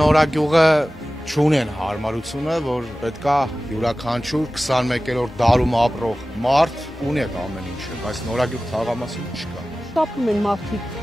նորագյուղը չունեն հարմարությունը, որ պետքա յուրաքանչյուր 21-րդ դարում ապրող մարդ ունի այդ ամեն ինչը, բայց նորագյուղ թաղամասում չկա։ Ստապում են մարդիկ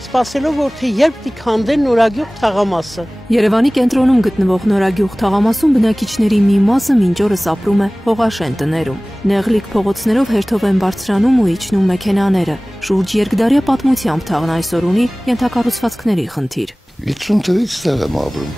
սպասելով որ թե երբ դիքանդեն նորագյուղ թաղամասը։ Երևանի կենտրոնում գտնվող նորագյուղ թաղամասում բնակիչների մի մասը մինչ օրս ապրում է հողաշեն տներում։ Նեղլիկ փողոցներով հերթով են բարձրանում ու իջնում մեքենաները։ Շուրջ երկդարյա պատմությամբ թաղն այսօր ունի ենթակառուցվածքների խնդիր։ 50 թվից ստեղ եմ ապրում։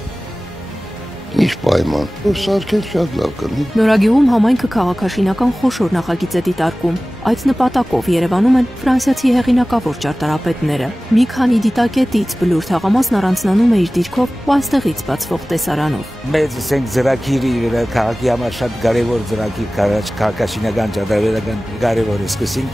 Ինչ պայման։ Սարքել շատ լավ կլինի։ Նորագյուղում համայնքը քաղաքաշինական խոշոր նախագիծ է դիտարկում։ Այդ նպատակով Երևանում են ֆրանսիացի հեղինակավոր ճարտարապետները։ Մի քանի դիտակետից բլուր թաղամասն առանձնանում է իր դիրքով ու այստեղից բացվող տեսարանով։ Մեծ ասենք ծրագիրի քաղաքի համար շատ կարևոր ծրագիր քաղաքաշինական ճարտարապետական կարևոր է սկսին։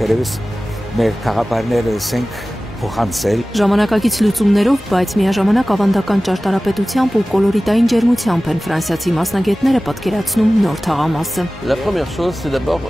Դերևս մեր քաղաքարները ասենք փոխանցել։ Ժամանակակից լուծումներով, բայց միաժամանակ ավանդական ճարտարապետությամբ ու կոլորիտային ջերմությամբ են ֆրանսիացի մասնագետները պատկերացնում նոր թաղամասը։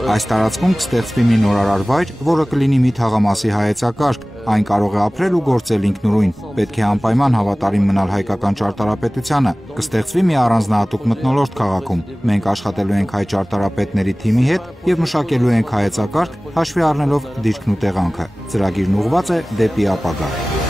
euh, Այս տարածքում կստեղծվի մի նորարար վայր, որը կլինի մի թաղամասի հայեցակարգ, Այն կարող է ապրել ու գործել ինքնուրույն։ Պետք է անպայման հավատարիմ մնալ հայկական ճարտարապետությանը։ Կստեղծվի մի առանձնահատուկ մթնոլորտ քաղաքում։ Մենք աշխատելու ենք հայ ճարտարապետների թիմի հետ եւ մշակելու ենք հայեցակարգ, հաշվի առնելով դիրքն ու տեղանքը։ Ծրագիրն ուղղված է դեպի ապագա։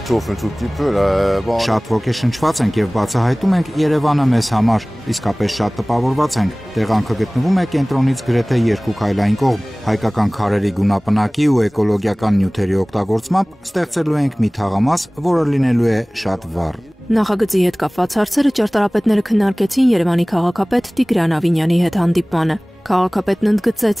Շատ ոգեշնչված ենք եւ բացահայտում ենք Երևանը մեզ համար։ Իսկապես շատ տպավորված ենք։ Տեղանքը գտնվում է կենտրոնից գրեթե երկու քայլային կողմ։ Հայկական քարերի գունապնակի ու էկոլոգիական նյութերի օգտագործմամբ ստեղծելու ենք մի թաղամաս, որը լինելու է շատ վառ։ Նախագծի հետ կապված հարցերը ճարտարապետները քննարկեցին Երևանի քաղաքապետ Տիգրան Ավինյանի հետ հանդիպմանը։ Քաղաքապետն ընդգծեց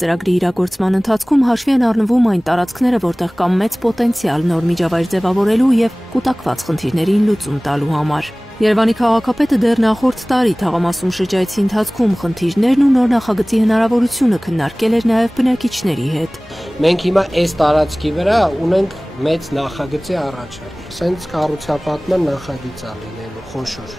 ծրագրի իրագործման ընթացքում հաշվի են առնվում այն տարածքները, որտեղ կա մեծ պոտենցիալ նոր միջավայր ձևավորելու եւ կուտակված խնդիրներին լուծում տալու համար։ Երևանի քաղաքապետը դեռ նախորդ տարի թաղամասում շրջայցի ընթացքում խնդիրներն ու նոր նախագծի հնարավորությունը քննարկել էր նաև բնակիչների հետ։ Մենք հիմա այս տարածքի վրա ունենք մեծ նախագծի առաջարկ։ Սենց կառուցապատման նախագիծ ա լինելու խոշոր։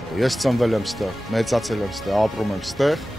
Ես ծնվել եմ ստեղ, մեծացել եմ ստեղ, ապրում եմ ստեղ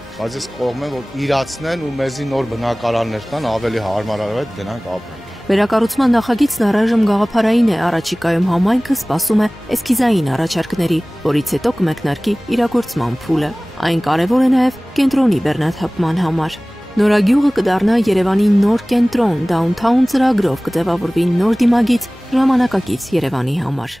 բայց ես կողմ եմ որ իրացնեն ու մեզի նոր բնակարաններ տան ավելի հարմարավետ գնանք ապրենք Վերակառուցման նախագիծն առայժմ գաղափարային է, առաջիկայում համայնքը սպասում է էսքիզային առաջարկների, որից հետո կմեկնարկի իրագործման փուլը։ Այն կարևոր է նաև կենտրոնի բեռնաթափման համար։ Նորագյուղը կդառնա Երևանի նոր կենտրոն, դաունթաուն ծրագրով կտևավորվի նոր դիմագիծ ժամանակակից Երևանի համար։